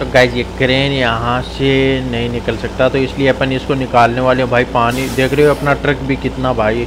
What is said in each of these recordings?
तो गाइज़ ये क्रेन यहाँ से नहीं निकल सकता तो इसलिए अपन इसको निकालने वाले भाई, पानी, देख रहे हो अपना ट्रक भी कितना भाई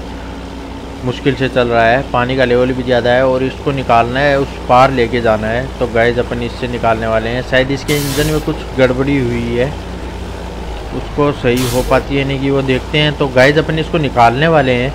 मुश्किल से चल रहा है। पानी का लेवल भी ज़्यादा है और इसको निकालना है, उस पार लेके जाना है। तो गाइज़ अपन इससे निकालने वाले हैं। शायद इसके इंजन में कुछ गड़बड़ी हुई है। उसको सही हो पाती है नहीं कि वो देखते हैं। तो गाइज़ अपन इसको निकालने वाले हैं।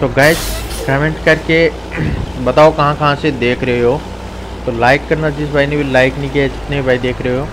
तो गाइज़ कमेंट करके बताओ कहाँ कहाँ से देख रहे हो। तो लाइक करना जिस भाई ने भी लाइक नहीं किया, जितने भाई देख रहे हो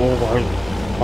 ओ भाई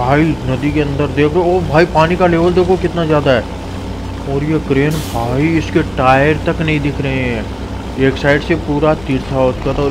भाई, नदी के अंदर देखो। ओ भाई, पानी का लेवल देखो कितना ज़्यादा है। और ये क्रेन भाई, इसके टायर तक नहीं दिख रहे हैं। एक साइड से पूरा तीर था उसका तो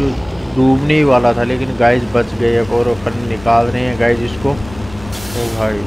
डूबने ही वाला था, लेकिन गाइस बच गए और अपन निकाल रहे हैं गाइस इसको। ओ भाई,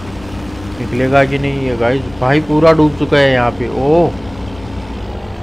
निकलेगा कि नहीं ये गाइस भाई, पूरा डूब चुका है यहाँ पे। ओ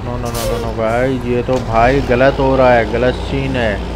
no no no no no भाई ये तो भाई गलत हो रहा है, गलत सीन है।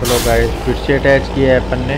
चलो गाइस फिर से अटैच किया है अपन ने।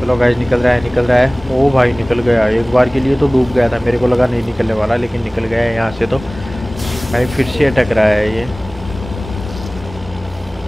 चलो गाइस निकल रहा है, निकल रहा है। ओ भाई, निकल गया। एक बार के लिए तो डूब गया था। मेरे को लगा नहीं निकलने वाला, लेकिन निकल गया है यहाँ से तो। भाई, फिर से अटक रहा है ये।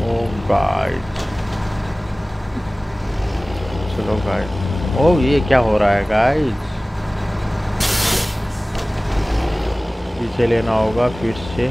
ओ गाइस चलो गाइस ओ, ये क्या हो रहा है गाइस पीछे लेना होगा, फिर से।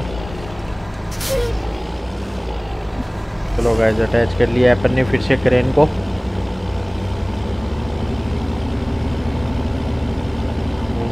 चलो गैस अटैच कर लिया अपन ने फिर से क्रेन को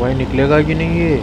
भाई निकलेगा कि नहीं ये?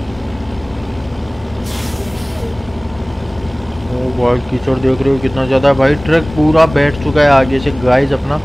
ओ भाई कीचड़ देख रहे हो कितना ज़्यादा? भाई ट्रक पूरा बैठ चुका है आगे से गाइस अपना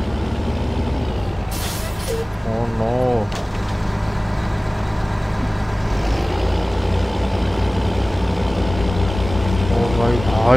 ओ नो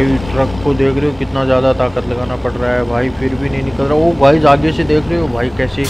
भाई ट्रक को देख रहे हो? कितना ज़्यादा ताकत लगाना पड़ रहा है। भाई, फिर भी नहीं निकल रहा। वो भाई आगे से देख रहे हो? भाई, कैसे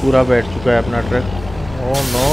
पूरा बैठ चुका है अपना ट्रक ओ नो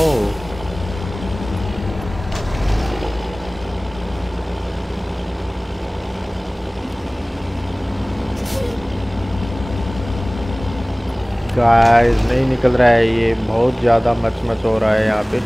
गाइस नहीं निकल रहा है ये। बहुत ज़्यादा मच मच हो रहा है यहाँ पे।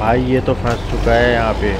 भाई, ये तो फंस चुका है यहाँ पे।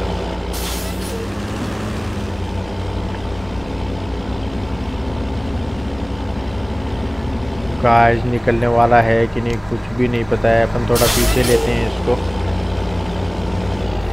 गाइस निकलने वाला है कि नहीं, कुछ भी नहीं पता है। अपन थोड़ा पीछे लेते हैं इसको।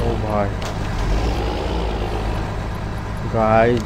ओ भाई गाइस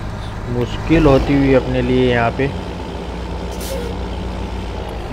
मुश्किल होती हुई अपने लिए यहाँ पे।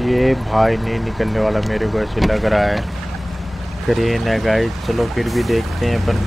ये भाई नहीं निकलने वाला मेरे को ऐसे लग रहा है। क्रेन है गाइस चलो फिर भी देखते हैं अपन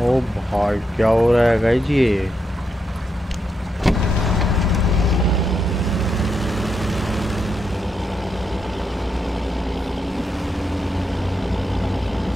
ओ भाई, क्या हो रहा है गाइस ये?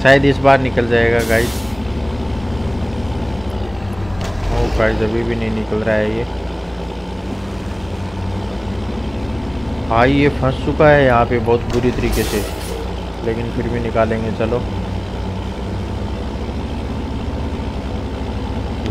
शायद इस बार निकल जाएगा गाइस ओ गाइस अभी भी नहीं निकल रहा है ये. भाई ये फंस चुका है यहाँ पे बहुत बुरी तरीके से, लेकिन फिर भी निकालेंगे, चलो.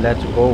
लेट्स गो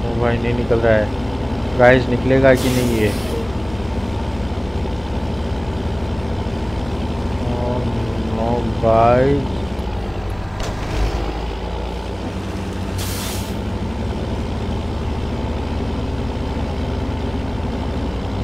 ओ भाई नहीं निकल रहा है। गाइस निकलेगा कि नहीं ये? गाइस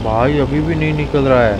भाई, अभी भी नहीं निकल रहा है।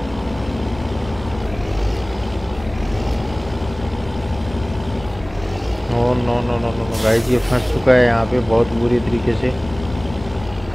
No no no no no guys ये फंस चुका है यहाँ पे बहुत बुरी तरीके से।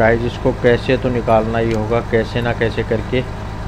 गाइज़ इसको कैसे तो निकालना ही होगा, कैसे ना कैसे करके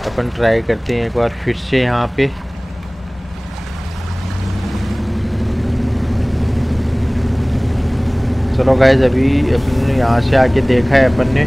अपन ट्राई करते हैं एक बार फिर से यहाँ पे। चलो गाइज़ अभी अपन यहाँ से आके देखा है, अपन ने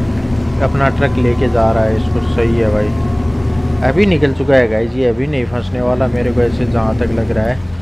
अपना ट्रक लेके जा रहा है, इसको सही है भाई। अभी निकल चुका है गाइज़ ये अभी नहीं फंसने वाला, मेरे को ऐसे जहाँ तक लग रहा है।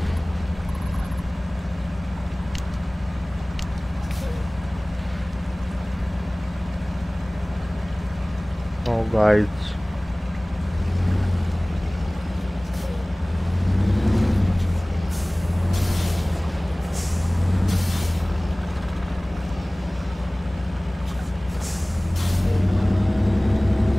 Guys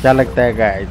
क्या लगता है गाइस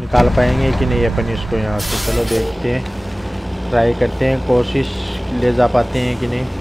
निकाल पाएँगे कि नहीं अपन इसको यहाँ से? चलो देखते हैं। ट्राई करते हैं, कोशिश ले जा पाते हैं कि नहीं।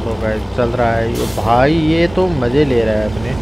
चलो गाइस चल रहा है ये। भाई, ये तो मज़े ले रहा है अपने।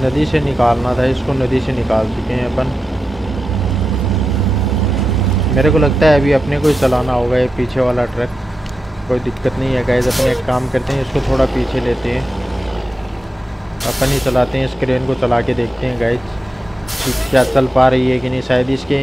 नदी से निकालना था, इसको नदी से निकाल चुके हैं अपन। मेरे को लगता है अभी अपने को ही चलाना होगा ये पीछे वाला ट्रक। कोई दिक्कत नहीं है गाइज़ अपने एक काम करते हैं, इसको थोड़ा पीछे लेते हैं। अपन ही चलाते हैं इस क्रेन को चला के देखते हैं गाइज़ क्या चल पा रही है कि नहीं। शायद इसके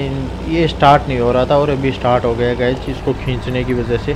ये स्टार्ट नहीं हो रहा था और अभी स्टार्ट हो गया गाइज़ इसको खींचने की वजह से।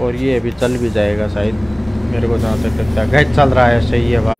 और ये अभी चल भी जाएगा शायद। मेरे को जहाँ तक लगता है। गैस चल रहा है, सही है भाई।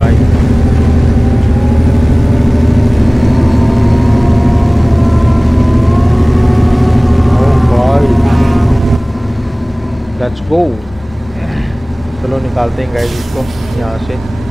लेट्स गो चलो निकालते हैं गाइस इसको यहाँ से।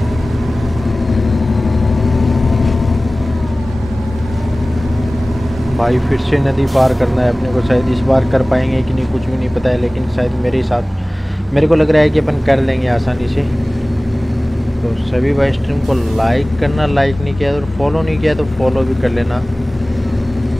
भाई फिर से नदी पार करना है, अपने को शायद इस बार कर पाएँगे कि नहीं, कुछ भी नहीं पता है, लेकिन शायद मेरे साथ, मेरे को लग रहा है कि अपन कर लेंगे आसानी से। तो सभी भाई स्ट्रीम को लाइक करना लाइक नहीं किया और फॉलो नहीं किया तो फॉलो भी कर लेना।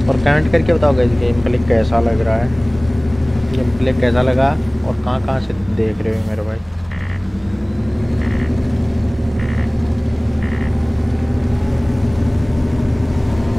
और कमेंट करके बताओ गैस गेम प्ले कैसा लग रहा है? गेम प्ले कैसा लगा और कहाँ कहाँ से देख रहे हो मेरे भाई?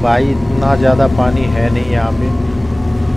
भाई, इतना ज़्यादा पानी है नहीं यहाँ पे।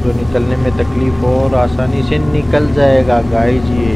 जो निकलने में तकलीफ़ हो और आसानी से निकल जाएगा गाय जी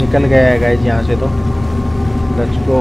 निकल गया है गाय जी यहाँ से तो। लेट्स गो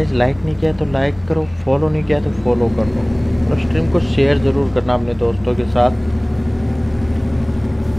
गाइज़ लाइक नहीं किया तो लाइक करो फॉलो नहीं किया तो फॉलो कर लो। और स्ट्रीम को शेयर ज़रूर करना अपने दोस्तों के साथ।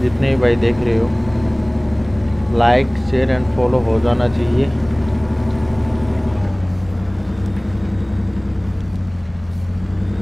जितने भी भाई देख रहे हो लाइक शेयर एंड फॉलो हो जाना चाहिए।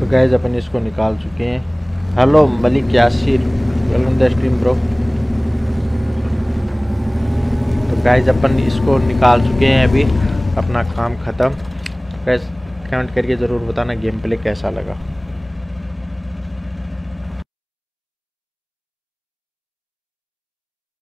तो गैज अपन इसको निकाल चुके हैं। Hello Malik Yasir welcome the stream bro तो गैज अपन इसको निकाल चुके हैं अभी। अपना काम ख़त्म। कैस कमेंट करके ज़रूर बताना गेम प्ले कैसा लगा।